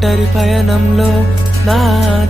ఒంటరి పయనంలో నా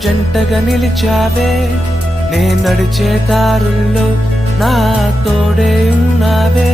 జంటగా నిలిచావే. నే నడిచే దారుల్లో నా తోడే ఉన్నావే.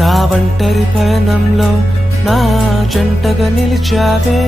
నా ఒంటరి పయనంలో నా జంటగా నిలిచావే.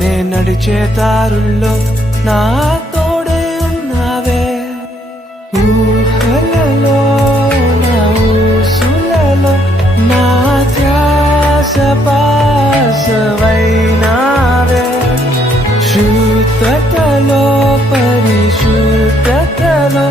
నే నడిచే దారుల్లో నా తోడే ఉన్నావే. ఊహలలో నా ఊసులలో నా ధ్యాస శుద్ధతలో పరిశుద్ధతలో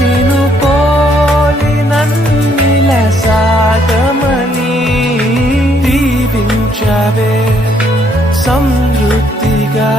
నిన్ను పోలి నన్నిల సాగమని దీవించవే. సమృద్ధిగా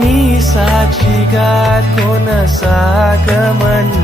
నీ సాక్షిగా కొనసాగమని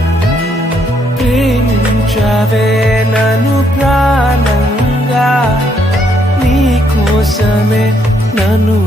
ప్రేమించవే. నన్ను ప్రాణంగా నీ కోసమే నన్ను